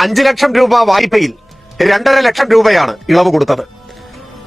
അഞ്ചു ലക്ഷം രൂപ വായ്പയിൽ രണ്ടര ലക്ഷം രൂപയാണ് ഇളവ് കൊടുത്തത്.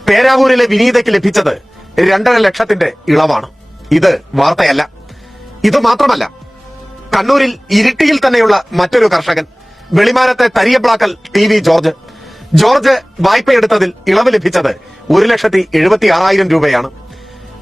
പേരാവൂരിലെ വിനീതയ്ക്ക് ലഭിച്ചത് രണ്ടര ലക്ഷത്തിന്റെ ഇളവാണ്. ഇത് വാർത്തയല്ല. ഇത് മാത്രമല്ല കണ്ണൂരിൽ ഇരിട്ടിയിൽ തന്നെയുള്ള മറ്റൊരു കർഷകൻ വെളിമാനത്തെ തരിയബ്ലാക്കൽ ടി വി ജോർജ്. ജോർജ് വായ്പയെടുത്തതിൽ ഇളവ് ലഭിച്ചത് ഒരു ലക്ഷത്തി എഴുപത്തി ആറായിരം രൂപയാണ്.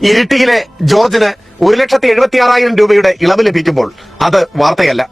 ഇരിട്ടിയിലെ ജോർജിന് ഒരു ലക്ഷത്തി എഴുപത്തി ആറായിരം രൂപയുടെ ഇളവ് ലഭിക്കുമ്പോൾ അത് വാർത്തയല്ല.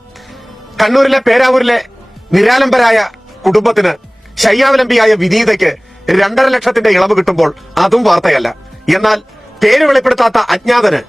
കണ്ണൂരിലെ പേരാവൂരിലെ നിരാലംബരായ കുടുംബത്തിന് ശയ്യാവലംബിയായ വിനീതയ്ക്ക് രണ്ടര ലക്ഷത്തിന്റെ ഇളവ് കിട്ടുമ്പോൾ അതും വാർത്തയല്ല. എന്നാൽ പേര് വെളിപ്പെടുത്താത്ത അജ്ഞാതന്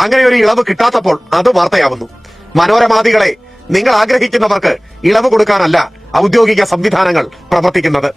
അങ്ങനെ ഒരു ഇളവ് കിട്ടാത്തപ്പോൾ അത് വാർത്തയാവുന്നു. മനോരമാദികളെ നിങ്ങൾ ആഗ്രഹിക്കുന്നവർക്ക് ഇളവ് കൊടുക്കാനല്ല ഔദ്യോഗിക സംവിധാനങ്ങൾ പ്രവർത്തിക്കുന്നത്.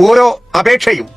ഓരോ അപേക്ഷയും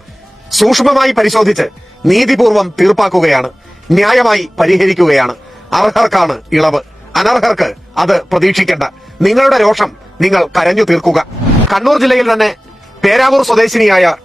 സൂക്ഷ്മമായി പരിശോധിച്ച് നീതിപൂർവം തീർപ്പാക്കുകയാണ് ന്യായമായി പരിഹരിക്കുകയാണ്. അർഹർക്കാണ് ഇളവ്. അനർഹർക്ക് അത് പ്രതീക്ഷിക്കേണ്ട. നിങ്ങളുടെ രോഷം നിങ്ങൾ കരഞ്ഞു തീർക്കുക. കണ്ണൂർ ജില്ലയിൽ തന്നെ പേരാവൂർ സ്വദേശിനിയായ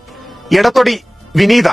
എടത്തൊടി വിനീത.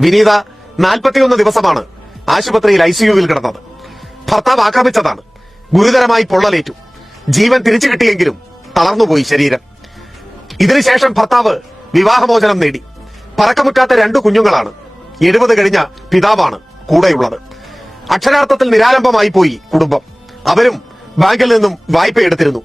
വിനീത നാൽപ്പത്തിയൊന്ന് ദിവസമാണ് ആശുപത്രിയിൽ ഐ ഐസിയുവിൽ കിടന്നത്. ഭർത്താവ് ആക്രമിച്ചതാണ്. ഗുരുതരമായി പൊള്ളലേറ്റു. ജീവൻ തിരിച്ചു കിട്ടിയെങ്കിലും തളർന്നുപോയി ശരീരം. ഇതിനുശേഷം ഭർത്താവ് വിവാഹമോചനം നേടി. പറക്കമുറ്റാത്ത രണ്ടു കുഞ്ഞുങ്ങളാണ്. എഴുപത് കഴിഞ്ഞ പിതാവാണ് കൂടെയുള്ളത്. അക്ഷരാർത്ഥത്തിൽ നിരാലംബമായി പോയി കുടുംബം. അവരും ബാങ്കിൽ നിന്നും വായ്പ എടുത്തിരുന്നു.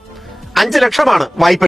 അഞ്ചു ലക്ഷമാണ് വായ്പ